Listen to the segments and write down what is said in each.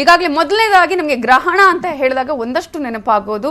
ಈಗಾಗಲೇ ಮೊದಲನೇದಾಗಿ ನಮಗೆ ಗ್ರಹಣ ಅಂತ ಹೇಳಿದಾಗ ಒಂದಷ್ಟು ನೆನಪಾಗೋದು.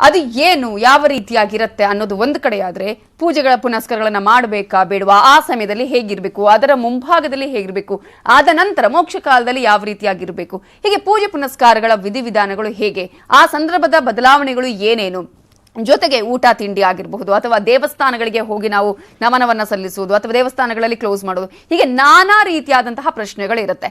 ಅದು ಏನು, ಯಾವ ರೀತಿಯಾಗಿರುತ್ತೆ ಅನ್ನೋದು ಒಂದು ಕಡೆಯಾದರೆ ಪೂಜೆಗಳ ಪುನಸ್ಕಾರಗಳನ್ನು ಮಾಡಬೇಕಾ ಬೇಡವಾ? ಆ ಸಮಯದಲ್ಲಿ ಹೇಗಿರಬೇಕು? ಅದರ ಮುಂಭಾಗದಲ್ಲಿ ಹೇಗಿರಬೇಕು? ಆದ ನಂತರ ಮೋಕ್ಷ ಕಾಲದಲ್ಲಿ ಯಾವ ರೀತಿಯಾಗಿರಬೇಕು? ಹೀಗೆ ಪೂಜೆ ಪುನಸ್ಕಾರಗಳ ವಿಧಿವಿಧಾನಗಳು ಹೇಗೆ? ಆ ಸಂದರ್ಭದ ಬದಲಾವಣೆಗಳು ಏನೇನು? ಜೊತೆಗೆ ಊಟ ತಿಂಡಿ ಆಗಿರಬಹುದು ಅಥವಾ ದೇವಸ್ಥಾನಗಳಿಗೆ ಹೋಗಿ ನಾವು ನಮನವನ್ನು ಸಲ್ಲಿಸುವುದು ಅಥವಾ ದೇವಸ್ಥಾನಗಳಲ್ಲಿ ಕ್ಲೋಸ್ ಮಾಡೋದು ಹೀಗೆ ನಾನಾ ರೀತಿಯಾದಂತಹ ಪ್ರಶ್ನೆಗಳಿರುತ್ತೆ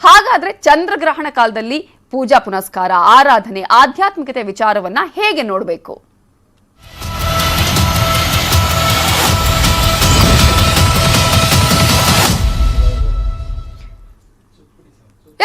ಹಾಗಾದರೆ ಚಂದ್ರಗ್ರಹಣ ಕಾಲದಲ್ಲಿ ಪೂಜಾ ಪುನಸ್ಕಾರ, ಆರಾಧನೆ, ಆಧ್ಯಾತ್ಮಿಕತೆ ವಿಚಾರವನ್ನ ಹೇಗೆ ನೋಡಬೇಕು?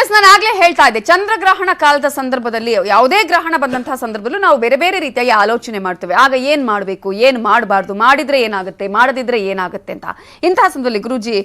ಎಸ್ ನಾನು ಆಗ್ಲೇ ಹೇಳ್ತಾ ಇದ್ದೆ. ಚಂದ್ರಗ್ರಹಣ ಕಾಲದ ಸಂದರ್ಭದಲ್ಲಿ ಯಾವುದೇ ಗ್ರಹಣ ಬಂದಂತಹ ಸಂದರ್ಭದಲ್ಲೂ ನಾವು ಬೇರೆ ಬೇರೆ ರೀತಿಯಾಗಿ ಆಲೋಚನೆ ಮಾಡ್ತೇವೆ. ಆಗ ಏನ್ ಮಾಡಬೇಕು, ಏನ್ ಮಾಡಬಾರ್ದು, ಮಾಡಿದ್ರೆ ಏನಾಗುತ್ತೆ, ಮಾಡದಿದ್ರೆ ಏನಾಗುತ್ತೆ ಅಂತ. ಇಂತಹ ಸಂದರ್ಭದಲ್ಲಿ ಗುರುಜಿ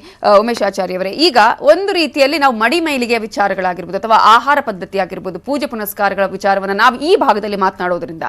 ಉಮೇಶ್ ಆಚಾರ್ಯ ಅವರೇ ಈಗ ಒಂದು ರೀತಿಯಲ್ಲಿ ನಾವು ಮಡಿ ಮೈಲಿಗೆ ವಿಚಾರಗಳಾಗಿರ್ಬೋದು ಅಥವಾ ಆಹಾರ ಪದ್ಧತಿ ಆಗಿರ್ಬೋದು ಪೂಜೆ ಪುನಸ್ಕಾರಗಳ ವಿಚಾರವನ್ನ ನಾವು ಈ ಭಾಗದಲ್ಲಿ ಮಾತನಾಡೋದ್ರಿಂದ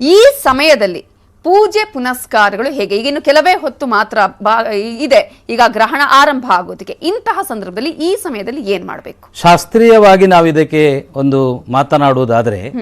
ಈ ಸಮಯದಲ್ಲಿ ಪೂಜೆ ಪುನಸ್ಕಾರಗಳು ಹೇಗೆ? ಈಗ ಇನ್ನು ಕೆಲವೇ ಹೊತ್ತು ಮಾತ್ರ ಬಾ- ಇದೆ. ಈಗ ಗ್ರಹಣ ಆರಂಭ ಆಗೋದಕ್ಕೆ ಇಂತಹ ಸಂದರ್ಭದಲ್ಲಿ ಈ ಸಮಯದಲ್ಲಿ ಏನ್ ಮಾಡಬೇಕು? ಶಾಸ್ತ್ರೀಯವಾಗಿ ನಾವು ಇದಕ್ಕೆ ಒಂದು ಮಾತನಾಡುವುದಾದರೆ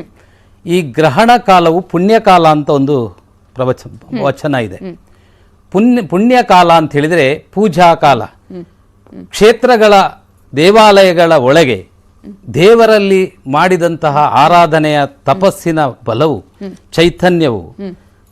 ಈ ಗ್ರಹಣ ಕಾಲವು ಪುಣ್ಯಕಾಲ ಅಂತ ಒಂದು ಪ್ರವಚ ವಚನ ಇದೆ. ಪುಣ್ಯ ಪುಣ್ಯಕಾಲ ಅಂತ ಹೇಳಿದರೆ ಪೂಜಾ ಕಾಲ. ಕ್ಷೇತ್ರಗಳ ದೇವಾಲಯಗಳ ಒಳಗೆ ದೇವರಲ್ಲಿ ಮಾಡಿದಂತಹ ಆರಾಧನೆಯ ತಪಸ್ಸಿನ ಬಲವು ಚೈತನ್ಯವು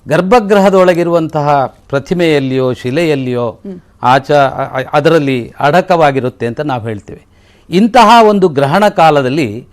ಗರ್ಭಗೃಹದೊಳಗಿರುವಂತಹ ಪ್ರತಿಮೆಯಲ್ಲಿಯೋ ಶಿಲೆಯಲ್ಲಿಯೋ ಆಚ ಅದರಲ್ಲಿ ಅಡಕವಾಗಿರುತ್ತೆ ಅಂತ ನಾವು ಹೇಳ್ತೇವೆ. ಇಂತಹ ಒಂದು ಗ್ರಹಣ ಕಾಲದಲ್ಲಿ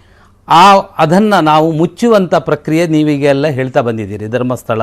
ಆ ಅದನ್ನು ನಾವು ಮುಚ್ಚುವಂಥ ಪ್ರಕ್ರಿಯೆ ನೀವೀಗೆಲ್ಲ ಹೇಳ್ತಾ ಬಂದಿದ್ದೀರಿ. ಧರ್ಮಸ್ಥಳ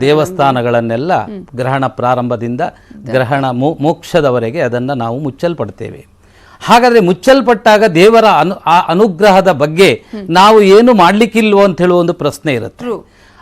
ದೇವಸ್ಥಾನಗಳನ್ನೆಲ್ಲ ಗ್ರಹಣ ಪ್ರಾರಂಭದಿಂದ ಗ್ರಹಣ ಮೋ- ಮೋಕ್ಷದವರೆಗೆ ಅದನ್ನು ನಾವು ಮುಚ್ಚಲ್ಪಡ್ತೇವೆ. ಹಾಗಾದರೆ ಮುಚ್ಚಲ್ಪಟ್ಟಾಗ ದೇವರ ಅನು ಆ ಅನುಗ್ರಹದ ಬಗ್ಗೆ ನಾವು ಏನು ಮಾಡಲಿಕ್ಕಿಲ್ವೋ ಅಂತ ಹೇಳುವ ಒಂದು ಪ್ರಶ್ನೆ ಇರುತ್ತೆ.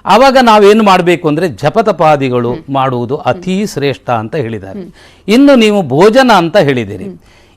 ಆವಾಗ ನಾವೇನು ಮಾಡಬೇಕು ಅಂದರೆ ಜಪತಪಾದಿಗಳು ಮಾಡುವುದು ಅತೀ ಶ್ರೇಷ್ಠ ಅಂತ ಹೇಳಿದ್ದಾರೆ. ಇನ್ನು ನೀವು ಭೋಜನ ಅಂತ ಹೇಳಿದ್ದೀರಿ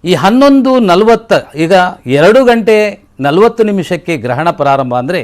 ಈ ಹನ್ನೊಂದು ನಲವತ್ತ, ಈಗ ಎರಡು ಗಂಟೆ ನಲವತ್ತು ನಿಮಿಷಕ್ಕೆ ಗ್ರಹಣ ಪ್ರಾರಂಭ ಅಂದರೆ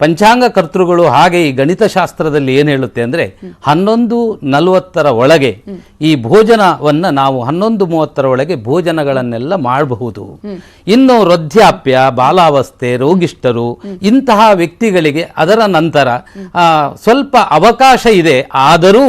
ಪಂಚಾಂಗ ಕರ್ತೃಗಳು ಹಾಗೆ ಈ ಗಣಿತಶಾಸ್ತ್ರದಲ್ಲಿ ಏನು ಹೇಳುತ್ತೆ ಅಂದರೆ ಹನ್ನೊಂದು ನಲವತ್ತರ ಒಳಗೆ ಈ ಭೋಜನವನ್ನು ನಾವು ಹನ್ನೊಂದು ಮೂವತ್ತರ ಒಳಗೆ ಭೋಜನಗಳನ್ನೆಲ್ಲ ಮಾಡಬಹುದು. ಇನ್ನು ವೃದ್ಧಾಪ್ಯ, ಬಾಲಾವಸ್ಥೆ, ರೋಗಿಷ್ಠರು ಇಂತಹ ವ್ಯಕ್ತಿಗಳಿಗೆ ಅದರ ನಂತರ ಸ್ವಲ್ಪ ಅವಕಾಶ ಇದೆ. ಆದರೂ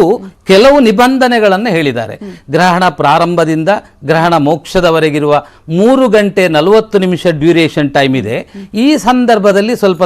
ಕೆಲವು ನಿಬಂಧನೆಗಳನ್ನು ಹೇಳಿದ್ದಾರೆ. ಗ್ರಹಣ ಪ್ರಾರಂಭದಿಂದ ಗ್ರಹಣ ಮೋಕ್ಷದವರೆಗಿರುವ ಮೂರು ಗಂಟೆ ನಲವತ್ತು ನಿಮಿಷ ಡ್ಯೂರೇಷನ್ ಟೈಮ್ ಇದೆ. ಈ ಸಂದರ್ಭದಲ್ಲಿ ಸ್ವಲ್ಪ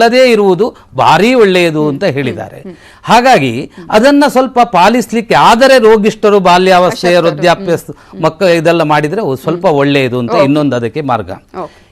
ತಗಳೆದುಕೊಳ್ಳದೇ ಇರುವುದು ಭಾರಿ ಒಳ್ಳೆಯದು ಅಂತ ಹೇಳಿದ್ದಾರೆ. ಹಾಗಾಗಿ ಅದನ್ನ ಸ್ವಲ್ಪ ಪಾಲಿಸಲಿಕ್ಕೆ ಆದರೆ ರೋಗಿಷ್ಠರು ಬಾಲ್ಯಾವಸ್ಥೆಯ ವೃದ್ಧಾಪ್ಯ ಮಕ್ಕ ಇದೆಲ್ಲ ಮಾಡಿದ್ರೆ ಸ್ವಲ್ಪ ಒಳ್ಳೆಯದು ಅಂತ ಇನ್ನೊಂದು ಅದಕ್ಕೆ ಮಾರ್ಗ.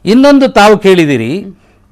ಇನ್ನೊಂದು ತಾವು ಕೇಳಿದಿರಿ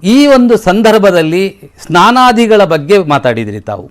ಈ ಒಂದು ಸಂದರ್ಭದಲ್ಲಿ ಸ್ನಾನಾದಿಗಳ ಬಗ್ಗೆ ಮಾತಾಡಿದಿರಿ ತಾವು.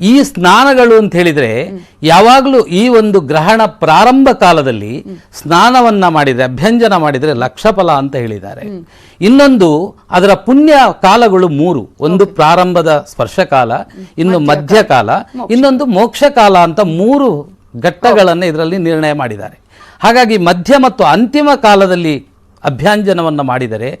ಈ ಸ್ನಾನಗಳು ಅಂತ ಹೇಳಿದ್ರೆ ಯಾವಾಗಲೂ ಈ ಒಂದು ಗ್ರಹಣ ಪ್ರಾರಂಭ ಕಾಲದಲ್ಲಿ ಸ್ನಾನವನ್ನ ಮಾಡಿದರೆ ಅಭ್ಯಂಜನ ಮಾಡಿದರೆ ಲಕ್ಷಫಲ ಅಂತ ಹೇಳಿದ್ದಾರೆ. ಇನ್ನೊಂದು ಅದರ ಪುಣ್ಯ ಕಾಲಗಳು ಮೂರು. ಒಂದು ಪ್ರಾರಂಭದ ಸ್ಪರ್ಶಕಾಲ ಇನ್ನು ಮಧ್ಯಕಾಲ. ಇನ್ನೊಂದು ಮೋಕ್ಷಕಾಲ ಅಂತ ಮೂರು ಘಟ್ಟಗಳನ್ನು ಇದರಲ್ಲಿ ನಿರ್ಣಯ ಮಾಡಿದ್ದಾರೆ. ಹಾಗಾಗಿ ಮಧ್ಯ ಮತ್ತು ಅಂತಿಮ ಕಾಲದಲ್ಲಿ ಅಭ್ಯಂಜನವನ್ನು ಮಾಡಿದರೆ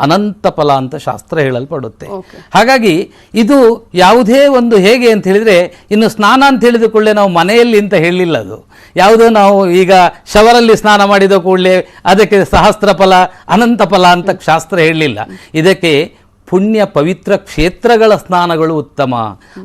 ಅನಂತ ಫಲ ಅಂತ ಶಾಸ್ತ್ರ ಹೇಳಲ್ಪಡುತ್ತೆ. ಹಾಗಾಗಿ ಇದು ಯಾವುದೇ ಒಂದು ಹೇಗೆ ಅಂತ ಹೇಳಿದರೆ ಇನ್ನು ಸ್ನಾನ ಅಂತ ಹೇಳಿದ ಕೂಡಲೇ ನಾವು ಮನೆಯಲ್ಲಿ ಅಂತ ಹೇಳಿಲ್ಲ ಅದು. ಯಾವುದೋ ನಾವು ಈಗ ಶವರಲ್ಲಿ ಸ್ನಾನ ಮಾಡಿದ ಕೂಡಲೇ ಅದಕ್ಕೆ ಸಹಸ್ರ ಫಲ ಅನಂತ ಫಲ ಅಂತ ಶಾಸ್ತ್ರ ಹೇಳಲಿಲ್ಲ. ಇದಕ್ಕೆ ಪುಣ್ಯ ಪವಿತ್ರ ಕ್ಷೇತ್ರಗಳ ಸ್ನಾನಗಳು ಉತ್ತಮ.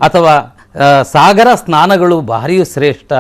ಅಥವಾ ಸಾಗರ ಸ್ನಾನಗಳು ಭಾರಿ ಶ್ರೇಷ್ಠ.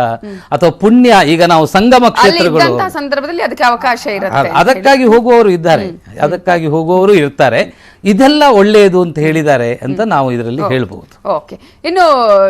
ಅಥವಾ ಪುಣ್ಯ ಈಗ ನಾವು ಸಂಗಮ ಕ್ಷೇತ್ರಗಳು. ಸಂದರ್ಭದಲ್ಲಿ ಅದಕ್ಕೆ ಅವಕಾಶ ಇರುತ್ತೆ ಅದಕ್ಕಾಗಿ ಹೋಗುವವರು ಇದ್ದಾರೆ. ಅದಕ್ಕಾಗಿ ಹೋಗುವವರು ಇರ್ತಾರೆ. ಇದೆಲ್ಲ ಒಳ್ಳೆಯದು ಅಂತ ಹೇಳಿದ್ದಾರೆ ಅಂತ ನಾವು ಇದರಲ್ಲಿ ಹೇಳಬಹುದು ಓಕೆ. ಇನ್ನು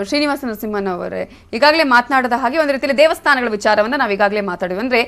ಶ್ರೀನಿವಾಸ ನರಸಿಂಹನ್ ಅವರೇ ಈಗಾಗಲೇ ಮಾತನಾಡದ ಹಾಗೆ ಒಂದು ರೀತಿಯಲ್ಲಿ ದೇವಸ್ಥಾನಗಳ ವಿಚಾರವನ್ನ ನಾವು ಈಗಾಗಲೇ ಮಾತಾಡಿದ್ವಿ. ಅಂದ್ರೆ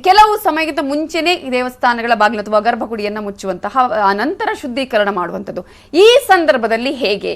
ಕೆಲವು ಸಮಯಕ್ಕಿಂತ ಮುಂಚೆನೆ ಈ ದೇವಸ್ಥಾನಗಳ ಬಾಗಿಲು ಅಥವಾ ಗರ್ಭಗುಡಿಯನ್ನ ಮುಚ್ಚುವಂತಹ ಆ ನಂತರ ಶುದ್ಧೀಕರಣ ಮಾಡುವಂಥದ್ದು. ಈ ಸಂದರ್ಭದಲ್ಲಿ ಹೇಗೆ?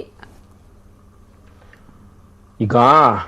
ಈಗ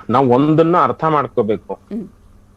ನಾವು ಒಂದನ್ನ ಅರ್ಥ ಮಾಡ್ಕೋಬೇಕು.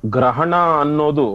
ಗ್ರಹಣ ಅನ್ನೋದು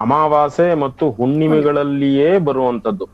ಅಮಾವಾಸ್ಯೆ ಮತ್ತು ಹುಣ್ಣಿಮೆಗಳಲ್ಲಿಯೇ ಬರುವಂತದ್ದು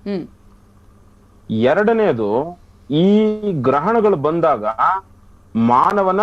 ಎರಡನೇದು ಈ ಗ್ರಹಣಗಳು ಬಂದಾಗ ಮಾನವನ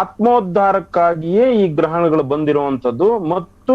ಆತ್ಮೋದ್ಧಾರಕ್ಕಾಗಿಯೇ ಈ ಗ್ರಹಣಗಳು ಬಂದಿರುವಂತದ್ದು ಮತ್ತು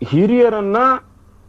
ಹಿರಿಯರನ್ನ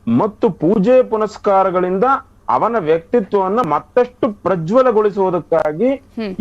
ಮತ್ತು ಪೂಜೆ ಪುನಸ್ಕಾರಗಳಿಂದ ಅವನ ವ್ಯಕ್ತಿತ್ವವನ್ನ ಮತ್ತಷ್ಟು ಪ್ರಜ್ವಲಗೊಳಿಸುವುದಕ್ಕಾಗಿ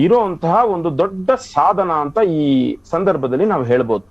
ಇರುವಂತಹ ಒಂದು ದೊಡ್ಡ ಸಾಧನ ಅಂತ ಈ ಸಂದರ್ಭದಲ್ಲಿ ನಾವು ಹೇಳ್ಬೋದು.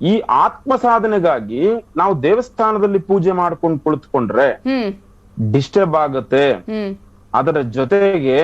ಈ ಆತ್ಮ ಸಾಧನೆಗಾಗಿ ನಾವು ದೇವಸ್ಥಾನದಲ್ಲಿ ಪೂಜೆ ಮಾಡ್ಕೊಂಡು ಕುಳಿತುಕೊಂಡ್ರೆ ಡಿಸ್ಟರ್ಬ್ ಆಗುತ್ತೆ. ಅದರ ಜೊತೆಗೆ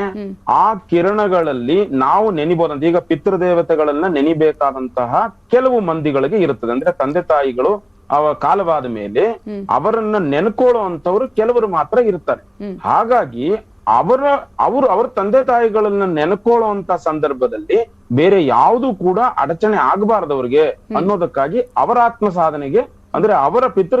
ಆ ಕಿರಣಗಳಲ್ಲಿ ನಾವು ನೆನಿಬೋದಂತ ಈಗ ಪಿತೃದೇವತೆಗಳನ್ನ ನೆನಿಬೇಕಾದಂತಹ ಕೆಲವು ಮಂದಿಗಳಿಗೆ ಇರುತ್ತದೆ. ಅಂದ್ರೆ ತಂದೆ ತಾಯಿಗಳು ಅವ ಕಾಲವಾದ ಮೇಲೆ ಅವರನ್ನ ನೆನ್ಕೊಳ್ಳುವಂತವ್ರು ಕೆಲವರು ಮಾತ್ರ ಇರ್ತಾರೆ. ಹಾಗಾಗಿ ಅವರ ಅವರು ಅವ್ರ ತಂದೆ ತಾಯಿಗಳನ್ನ ನೆನ್ಕೊಳ್ಳುವಂತ ಸಂದರ್ಭದಲ್ಲಿ ಬೇರೆ ಯಾವುದು ಕೂಡ ಅಡಚಣೆ ಆಗಬಾರದವ್ರಿಗೆ ಅನ್ನೋದಕ್ಕಾಗಿ ಅವರ ಆತ್ಮ ಸಾಧನೆಗೆ ಅಂದ್ರೆ ಅವರ ಪಿತೃ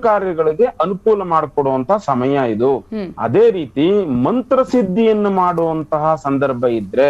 ಕಾರ್ಯಗಳಿಗೆ ಅನುಕೂಲ ಮಾಡಿಕೊಡುವಂತ ಸಮಯ ಇದು. ಅದೇ ರೀತಿ ಮಂತ್ರ ಸಿದ್ಧಿಯನ್ನು ಮಾಡುವಂತಹ ಸಂದರ್ಭ ಇದ್ರೆ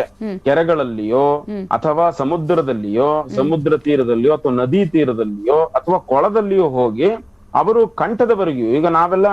ಕೆರೆಗಳಲ್ಲಿಯೋ ಅಥವಾ ಸಮುದ್ರದಲ್ಲಿಯೋ ಸಮುದ್ರ ತೀರದಲ್ಲಿಯೋ ಅಥವಾ ನದಿ ತೀರದಲ್ಲಿಯೋ ಅಥವಾ ಕೊಳದಲ್ಲಿಯೋ ಹೋಗಿ ಅವರು ಕಂಠದವರೆಗೂ ಈಗ ನಾವೆಲ್ಲ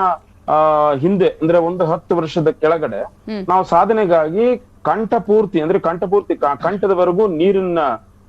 ಆ ಹಿಂದೆ ಅಂದ್ರೆ ಒಂದು ಹತ್ತು ವರ್ಷದ ಕೆಳಗಡೆ ನಾವು ಸಾಧನೆಗಾಗಿ ಕಂಠ ಪೂರ್ತಿ ಅಂದ್ರೆ ಕಂಠ ಪೂರ್ತಿ ಕಂಠದವರೆಗೂ ಕಂಠದವರೆಗೂ ನೀರನ್ನ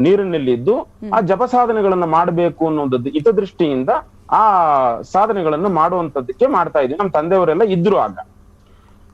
ನೀರಿನಲ್ಲಿದ್ದು ಆ ಜಪ ಸಾಧನೆಗಳನ್ನ ಮಾಡಬೇಕು ಅನ್ನೋದದ್ದು ಹಿತದೃಷ್ಟಿಯಿಂದ ಆ ಸಾಧನೆಗಳನ್ನು ಮಾಡುವಂತದ್ದಕ್ಕೆ ಮಾಡ್ತಾ ಇದ್ವಿ ನಮ್ಮ ತಂದೆಯವರೆಲ್ಲ ಇದ್ರು ಆಗ.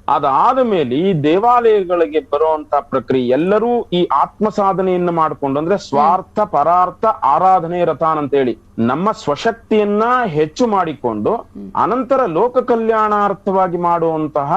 ಅದಾದ ಮೇಲೆ ಈ ದೇವಾಲಯಗಳಿಗೆ ಬರುವಂತ ಪ್ರಕ್ರಿಯೆ ಎಲ್ಲರೂ ಈ ಆತ್ಮ ಸಾಧನೆಯನ್ನ ಮಾಡಿಕೊಂಡು ಅಂದ್ರೆ ಸ್ವಾರ್ಥ, ಪರಾರ್ಥ, ಆರಾಧನೆ, ರಥಾನ್ ಅಂತೇಳಿ ನಮ್ಮ ಸ್ವಶಕ್ತಿಯನ್ನ ಹೆಚ್ಚು ಮಾಡಿಕೊಂಡು ಅನಂತರ ಲೋಕ ಕಲ್ಯಾಣಾರ್ಥವಾಗಿ ಮಾಡುವಂತಹ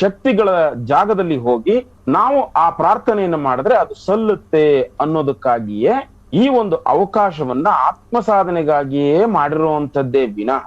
ಶಕ್ತಿಗಳ ಜಾಗದಲ್ಲಿ ಹೋಗಿ ನಾವು ಆ ಪ್ರಾರ್ಥನೆಯನ್ನು ಮಾಡಿದ್ರೆ ಅದು ಸಲ್ಲುತ್ತೆ ಅನ್ನೋದಕ್ಕಾಗಿಯೇ ಈ ಒಂದು ಅವಕಾಶವನ್ನ ಆತ್ಮ ಸಾಧನೆಗಾಗಿಯೇ ಮಾಡಿರುವಂತದ್ದೇ ವಿನಃ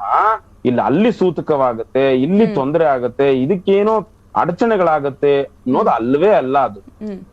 ಇಲ್ಲಿ ಅಲ್ಲಿ ಸೂತಕವಾಗತ್ತೆ ಇಲ್ಲಿ ತೊಂದರೆ ಆಗತ್ತೆ ಇದಕ್ಕೇನೋ ಅಡಚಣೆಗಳಾಗತ್ತೆ ಅನ್ನೋದು ಅಲ್ವೇ ಅಲ್ಲ ಅದು.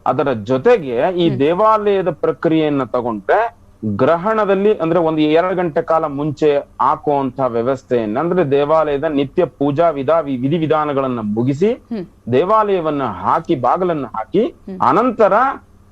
ಅದರ ಜೊತೆಗೆ ಈ ದೇವಾಲಯದ ಪ್ರಕ್ರಿಯೆಯನ್ನ ತಗೊಂಡ್ರೆ ಗ್ರಹಣದಲ್ಲಿ ಅಂದ್ರೆ ಒಂದು ಎರಡು ಗಂಟೆ ಕಾಲ ಮುಂಚೆ ಹಾಕುವಂತ ವ್ಯವಸ್ಥೆಯನ್ನ ಅಂದ್ರೆ ದೇವಾಲಯದ ನಿತ್ಯ ಪೂಜಾ ವಿಧಾ ವಿಧಿ ವಿಧಾನಗಳನ್ನ ಮುಗಿಸಿ ದೇವಾಲಯವನ್ನ ಹಾಕಿ ಬಾಗಿಲನ್ನ ಹಾಕಿ ಅನಂತರ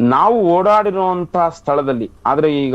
ನಾವು ಓಡಾಡಿರುವಂತ ಸ್ಥಳದಲ್ಲಿ ಆದ್ರೆ ಈಗ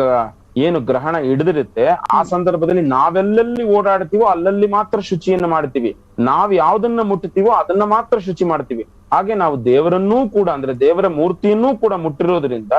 ಏನು ಗ್ರಹಣ ಹಿಡಿದಿರುತ್ತೆ ಆ ಸಂದರ್ಭದಲ್ಲಿ ನಾವೆಲ್ಲೆಲ್ಲಿ ಓಡಾಡ್ತೀವೋ ಅಲ್ಲಲ್ಲಿ ಮಾತ್ರ ಶುಚಿಯನ್ನ ಮಾಡ್ತೀವಿ. ನಾವ್ ಯಾವ್ದನ್ನ ಮುಟ್ಟುತ್ತೀವೋ ಅದನ್ನ ಮಾತ್ರ ಶುಚಿ ಮಾಡ್ತೀವಿ. ಹಾಗೆ ನಾವು ದೇವರನ್ನೂ ಕೂಡ ಅಂದ್ರೆ ದೇವರ ಮೂರ್ತಿಯನ್ನೂ ಕೂಡ ಮುಟ್ಟಿರೋದ್ರಿಂದ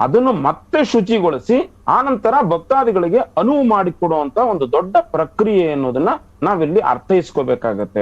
ಅದನ್ನು ಮತ್ತೆ ಶುಚಿಗೊಳಿಸಿ ಆನಂತರ ನಂತರ ಭಕ್ತಾದಿಗಳಿಗೆ ಅನುವು ಮಾಡಿಕೊಡುವಂತ ಒಂದು ದೊಡ್ಡ ಪ್ರಕ್ರಿಯೆ ಅನ್ನೋದನ್ನ ನಾವಿಲ್ಲಿ ಅರ್ಥೈಸ್ಕೋಬೇಕಾಗತ್ತೆ.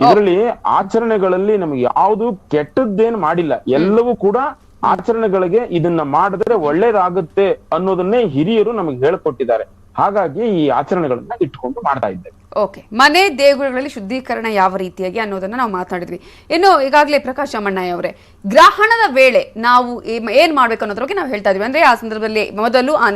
ಇದರಲ್ಲಿ ಆಚರಣೆಗಳಲ್ಲಿ ನಮ್ಗೆ ಯಾವುದು ಕೆಟ್ಟದ್ದೇನು ಮಾಡಿಲ್ಲ. ಎಲ್ಲವೂ ಕೂಡ ಆಚರಣೆಗಳಿಗೆ ಇದನ್ನ ಮಾಡಿದ್ರೆ ಒಳ್ಳೇದಾಗುತ್ತೆ ಅನ್ನೋದನ್ನೇ ಹಿರಿಯರು ನಮಗೆ ಹೇಳ್ಕೊಟ್ಟಿದ್ದಾರೆ. ಹಾಗಾಗಿ ಈ ಆಚರಣೆಗಳನ್ನ ಇಟ್ಕೊಂಡು ಮಾಡ್ತಾ ಇದ್ದೇವೆ. ಓಕೆ. ಮನೆ ದೇಗುಲಗಳಲ್ಲಿ ಶುದ್ಧೀಕರಣ ಯಾವ ರೀತಿಯಾಗಿ ಅನ್ನೋದನ್ನ ನಾವು ಮಾತಾಡಿದ್ವಿ ಇನ್ನು ಈಗಾಗಲೇ ಪ್ರಕಾಶ್ ಅಮ್ಮಣ್ಣಯ್ಯ ಅವರೇ, ಗ್ರಹಣದ ವೇಳೆ ನಾವು ಏನ್- ಮಾಡ್ಬೇಕು ಅನ್ನೋದ್ರ ಬಗ್ಗೆ ನಾವು ಹೇಳ್ತಾ ಇದೀವಿ. ಅಂದ್ರೆ ಆ ಸಂದರ್ಭದಲ್ಲಿ ಮೊದಲು ಆ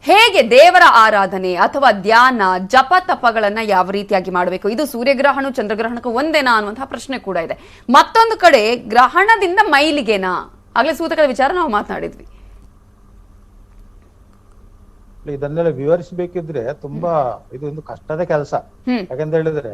ಹೇಗೆ ದೇವರ ಆರಾಧನೆ ಅಥವಾ ಧ್ಯಾನ, ಜಪ ತಪಗಳನ್ನ ಯಾವ ರೀತಿಯಾಗಿ ಮಾಡಬೇಕು? ಇದು ಸೂರ್ಯಗ್ರಹಣ ಚಂದ್ರಗ್ರಹಣಕ್ಕೂ ಒಂದೇನಾ ಅನ್ನುವಂತಹ ಪ್ರಶ್ನೆ ಕೂಡ ಇದೆ. ಮತ್ತೊಂದು ಕಡೆ ಗ್ರಹಣದಿಂದ ಮೈಲಿಗೆನಾ? ಆಗ್ಲೇ ಸೂತಕದ ವಿಚಾರ ನಾವು ಮಾತನಾಡಿದ್ವಿ. ಇದನ್ನೆಲ್ಲ ವಿವರಿಸಬೇಕಿದ್ರೆ ತುಂಬಾ ಇದು ಒಂದು ಕಷ್ಟದ ಕೆಲಸ. ಯಾಕಂತ ಹೇಳಿದ್ರೆ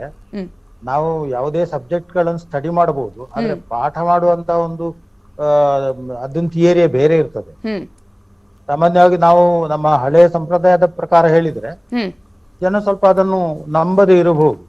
ನಾವು ಯಾವುದೇ ಸಬ್ಜೆಕ್ಟ್ಗಳನ್ನು ಸ್ಟಡಿ ಮಾಡಬಹುದು ಆದ್ರೆ ಪಾಠ ಮಾಡುವಂತ ಒಂದು ಅದೊಂದು ಥಿಯರಿ ಬೇರೆ ಇರ್ತದೆ. ಸಾಮಾನ್ಯವಾಗಿ ನಾವು ನಮ್ಮ ಹಳೆಯ ಸಂಪ್ರದಾಯದ ಪ್ರಕಾರ ಹೇಳಿದ್ರೆ ಜನ ಸ್ವಲ್ಪ ಅದನ್ನು ನಂಬದೇ ಇರಬಹುದು.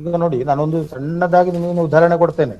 ಈಗ ನೋಡಿ ನಾನೊಂದು ಸಣ್ಣದಾಗಿ ನಿಮಗೆ ಉದಾಹರಣೆ ಕೊಡ್ತೇನೆ.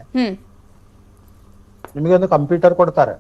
ನಿಮಗೆ ಒಂದು ಕಂಪ್ಯೂಟರ್ ಕೊಡ್ತಾರೆ.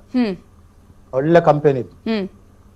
ಒಳ್ಳೆ ಕಂಪೆನಿ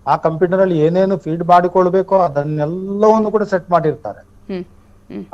ಆ ಕಂಪ್ಯೂಟರ್ ಅಲ್ಲಿ ಏನೇನು ಫೀಡ್ ಮಾಡಿಕೊಳ್ಬೇಕು ಅದನ್ನೆಲ್ಲವನ್ನು ಕೂಡ ಸೆಟ್ ಮಾಡಿರ್ತಾರೆ.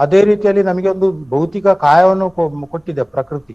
ಅದೇ ರೀತಿಯಲ್ಲಿ ನಮಗೆ ಒಂದು ಭೌತಿಕ ಕಾಯವನ್ನು ಕೊಟ್ಟಿದೆ ಪ್ರಕೃತಿ.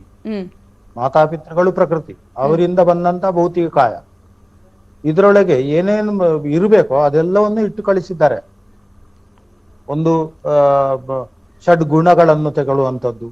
ಮಾತಾಪಿತೃಗಳು ಪ್ರಕೃತಿ. ಅವರಿಂದ ಬಂದಂತ ಭೌತಿಕ ಕಾಯ. ಇದರೊಳಗೆ ಏನೇನು ಇರಬೇಕು ಅದೆಲ್ಲವನ್ನು ಇಟ್ಟು ಕಳಿಸಿದ್ದಾರೆ. ಒಂದು ಷಡ್ ಗುಣಗಳನ್ನು ತಗೊಳ್ಳುವಂಥದ್ದು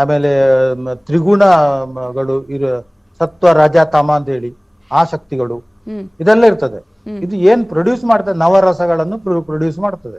ಆಮೇಲೆ ತ್ರಿಗುಣಗಳು ಇರ ಸತ್ವ ರಜ ತಮ ಅಂತ ಹೇಳಿ ಆ ಶಕ್ತಿಗಳು ಇದೆಲ್ಲ ಇರ್ತದೆ. ಇದು ಏನ್ ಪ್ರೊಡ್ಯೂಸ್ ಮಾಡ್ತದೆ? ನವರಸಗಳನ್ನು ಪ್ರೊಡ್ಯೂಸ್ ಮಾಡ್ತದೆ.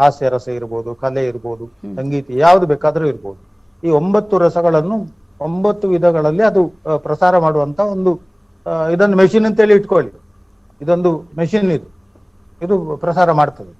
ಹಾಸ್ಯ ರಸ ಇರ್ಬೋದು ಕಲೆ ಇರ್ಬೋದು ಸಂಗೀತ ಯಾವ್ದು ಬೇಕಾದ್ರೂ ಇರ್ಬೋದು. ಈ ಒಂಬತ್ತು ರಸಗಳನ್ನು ಒಂಬತ್ತು ವಿಧಗಳಲ್ಲಿ ಅದು ಪ್ರಸಾರ ಮಾಡುವಂತ ಒಂದು ಇದೊಂದು ಮೆಷಿನ್ ಅಂತ ಹೇಳಿ ಇಟ್ಕೊಳ್ಳಿ. ಇದೊಂದು ಮೆಷಿನ್ ಇದು. ಇದು ಪ್ರಸಾರ ಮಾಡ್ತದೆ.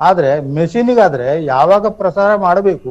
ಆದ್ರೆ ಮೆಷಿನ್ಗಾದ್ರೆ ಯಾವಾಗ ಪ್ರಸಾರ ಮಾಡಬೇಕು?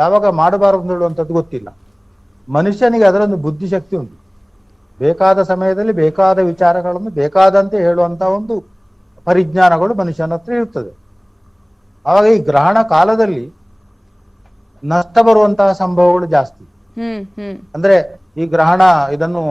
ಯಾವಾಗ ಮಾಡಬಾರದು ಅಂತ ಹೇಳುವಂಥದ್ದು ಗೊತ್ತಿಲ್ಲ. ಮನುಷ್ಯನಿಗೆ ಅದರೊಂದು ಬುದ್ಧಿಶಕ್ತಿ ಉಂಟು. ಬೇಕಾದ ಸಮಯದಲ್ಲಿ ಬೇಕಾದ ವಿಚಾರಗಳನ್ನು ಬೇಕಾದಂತೆ ಹೇಳುವಂತ ಒಂದು ಪರಿಜ್ಞಾನಗಳು ಮನುಷ್ಯನ ಹತ್ರ ಇರುತ್ತದೆ. ಆವಾಗ ಈ ಗ್ರಹಣ ಕಾಲದಲ್ಲಿ ನಷ್ಟ ಬರುವಂತಹ ಸಂಭವಗಳು ಜಾಸ್ತಿ. ಅಂದ್ರೆ ಈ ಗ್ರಹಣ ಇದನ್ನು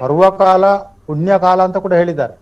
ಪರ್ವಕಾಲ ಪುಣ್ಯಕಾಲ ಅಂತ ಕೂಡ ಹೇಳಿದ್ದಾರೆ.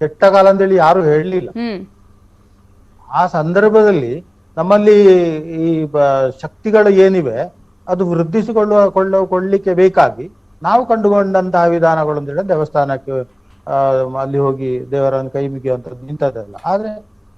ಕೆಟ್ಟ ಕಾಲ ಅಂತೇಳಿ ಯಾರು ಹೇಳಲಿಲ್ಲ. ಆ ಸಂದರ್ಭದಲ್ಲಿ ನಮ್ಮಲ್ಲಿ ಈ ಬ- ಶಕ್ತಿಗಳು ಏನಿವೆ ಅದು ವೃದ್ಧಿಸಿಕೊಳ್ಳುವ ಕೊಳ್ಳ ಕೊಳ್ಳಿಕ್ಕೆ ಬೇಕಾಗಿ ನಾವು ಕಂಡುಕೊಂಡಂತಹ ವಿಧಾನಗಳು ಅಂತ ದೇವಸ್ಥಾನಕ್ಕೆ ಅಲ್ಲಿ ಹೋಗಿ ದೇವರನ್ನು ಕೈ ಮುಗಿಯುವಂಥದ್ದು ಇಂಥದ್ದೆಲ್ಲ. ಆದ್ರೆ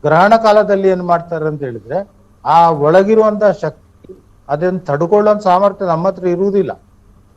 ಗ್ರಹಣ ಕಾಲದಲ್ಲಿ ಏನ್ ಮಾಡ್ತಾರೆ ಅಂತ ಹೇಳಿದ್ರೆ ಆ ಒಳಗಿರುವಂತಹ ಶಕ್ತಿ ಅದನ್ನು ತಡ್ಕೊಳ್ಳೋ ಸಾಮರ್ಥ್ಯ ನಮ್ಮ ಹತ್ರ ಇರುವುದಿಲ್ಲ.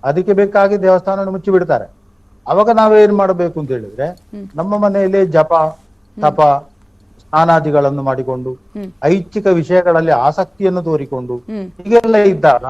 ಅದಕ್ಕೆ ಬೇಕಾಗಿ ದೇವಸ್ಥಾನ ಮುಚ್ಚಿ ಬಿಡ್ತಾರೆ. ಅವಾಗ ನಾವೇನ್ ಮಾಡಬೇಕು ಅಂತ ಹೇಳಿದ್ರೆ ನಮ್ಮ ಮನೆಯಲ್ಲಿ ಜಪ ತಪ ಸ್ನಾನಾದಿಗಳನ್ನು ಮಾಡಿಕೊಂಡು ಐಚ್ಛಿಕ ವಿಷಯಗಳಲ್ಲಿ ಆಸಕ್ತಿಯನ್ನು ತೋರಿಕೊಂಡು. ಹೀಗೆಲ್ಲ ಇದ್ದಾಗ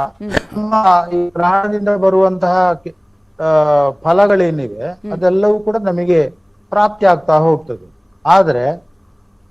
ನಮ್ಮ ಈ ಗ್ರಹಣದಿಂದ ಬರುವಂತಹ ಫಲಗಳೇನಿವೆ ಅದೆಲ್ಲವೂ ಕೂಡ ನಮಗೆ ಪ್ರಾಪ್ತಿ ಆಗ್ತಾ ಹೋಗ್ತದೆ. ಆದ್ರೆ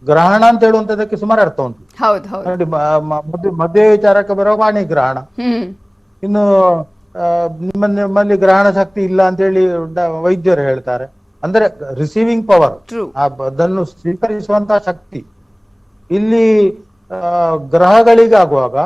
ಗ್ರಹಣ ಅಂತ ಹೇಳುವಂತದಕ್ಕೆ ಸುಮಾರು ಅರ್ಥ ಉಂಟು. ನೋಡಿ ಮದುವೆ ವಿಚಾರಕ್ಕೆ ಬರುವ ವಾಣಿ ಗ್ರಹಣ. ಇನ್ನು ನಿಮ್ಮ ನಿಮ್ಮಲ್ಲಿ ಗ್ರಹಣ ಶಕ್ತಿ ಇಲ್ಲ ಅಂತ ಹೇಳಿ ವೈದ್ಯರು ಹೇಳ್ತಾರೆ. ಅಂದ್ರೆ ರಿಸೀವಿಂಗ್ ಪವರ್ ಅದನ್ನು ಸ್ವೀಕರಿಸುವಂತಹ ಶಕ್ತಿ. ಇಲ್ಲಿ ಗ್ರಹಗಳಿಗಾಗುವಾಗ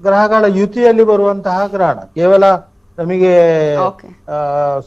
ಗ್ರಹಗಳ ಯುತಿಯಲ್ಲಿ ಬರುವಂತಹ ಗ್ರಹಣ. ಕೇವಲ ನಮಗೆ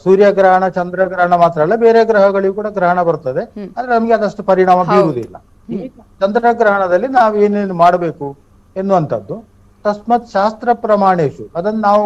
ಸೂರ್ಯಗ್ರಹಣ ಚಂದ್ರಗ್ರಹಣ ಮಾತ್ರ ಅಲ್ಲ ಬೇರೆ ಗ್ರಹಗಳಿಗೂ ಕೂಡ ಗ್ರಹಣ ಬರ್ತದೆ. ಆದ್ರೆ ನಮಗೆ ಅದಷ್ಟು ಪರಿಣಾಮ ಬೀರುವುದಿಲ್ಲ. ಈ ಚಂದ್ರಗ್ರಹಣದಲ್ಲಿ ನಾವು ಏನೇನು ಮಾಡಬೇಕು ಎನ್ನುವಂಥದ್ದು ತಸ್ಮತ್ ಶಾಸ್ತ್ರ ಪ್ರಮಾಣೇಶು. ಅದನ್ನು ನಾವು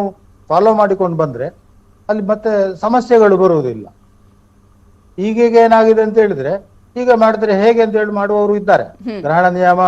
ಫಾಲೋ ಮಾಡಿಕೊಂಡು ಬಂದ್ರೆ ಅಲ್ಲಿ ಮತ್ತೆ ಸಮಸ್ಯೆಗಳು ಬರುವುದಿಲ್ಲ. ಈಗೀಗ ಏನಾಗಿದೆ ಅಂತ ಹೇಳಿದ್ರೆ ಈಗ ಮಾಡಿದ್ರೆ ಹೇಗೆ ಅಂತ ಹೇಳಿ ಮಾಡುವವರು ಇದ್ದಾರೆ. ಗ್ರಹಣ ನಿಯಮ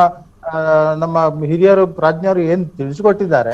ಆ, ನಮ್ಮ ಹಿರಿಯರು ಪ್ರಾಜ್ಞರು ಏನ್ ತಿಳಿಸಿಕೊಟ್ಟಿದ್ದಾರೆ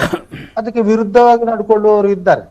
ಅದಕ್ಕೆ ವಿರುದ್ಧವಾಗಿ ನಡ್ಕೊಳ್ಳುವವರು ಇದ್ದಾರೆ.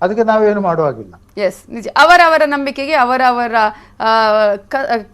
ಅದಕ್ಕೆ ನಾವೇನು ಮಾಡುವಾಗಿಲ್ಲ. ಎಸ್ ನಿಜ. ಅವರವರ ನಂಬಿಕೆಗೆ ಅವರವರ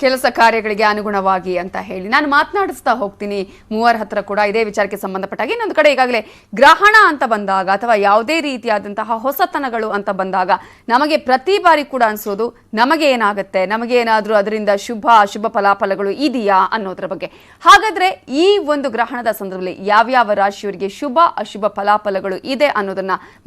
ಕೆಲಸ ಕಾರ್ಯಗಳಿಗೆ ಅನುಗುಣವಾಗಿ ಅಂತ ಹೇಳಿ. ನಾನು ಮಾತನಾಡಿಸ್ತಾ ಹೋಗ್ತೀನಿ. ಮೂವರ ಹತ್ರ ಕೂಡ ಇದೇ ವಿಚಾರಕ್ಕೆ ಸಂಬಂಧಪಟ್ಟಾಗಿ. ಇನ್ನೊಂದು ಕಡೆ ಈಗಾಗಲೇ ಗ್ರಹಣ ಅಂತ ಬಂದಾಗ ಅಥವಾ ಯಾವುದೇ ರೀತಿಯಾದಂತಹ ಹೊಸತನಗಳು ಅಂತ ಬಂದಾಗ ನಮಗೆ ಪ್ರತಿ ಬಾರಿ ಕೂಡ ಅನಿಸೋದು, ನಮಗೆ ಏನಾಗುತ್ತೆ? ನಮಗೆ ಏನಾದರೂ ಅದರಿಂದ ಶುಭ, ಅಶುಭ ಫಲಾಫಲಗಳು ಇದೆಯಾ ಅನ್ನೋದ್ರ ಬಗ್ಗೆ. ಹಾಗಾದರೆ ಈ ಒಂದು ಗ್ರಹಣದ ಸಂದರ್ಭದಲ್ಲಿ ಯಾವ್ಯಾವ ರಾಶಿಯವರಿಗೆ ಶುಭ, ಅಶುಭ ಫಲಾಫಲಗಳು ಇದೆ ಅನ್ನೋದನ್ನು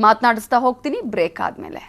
ಮಾತನಾಡಿಸ್ತಾ ಹೋಗ್ತೀನಿ. ಬ್ರೇಕ್ ಆದ್ಮೇಲೆ.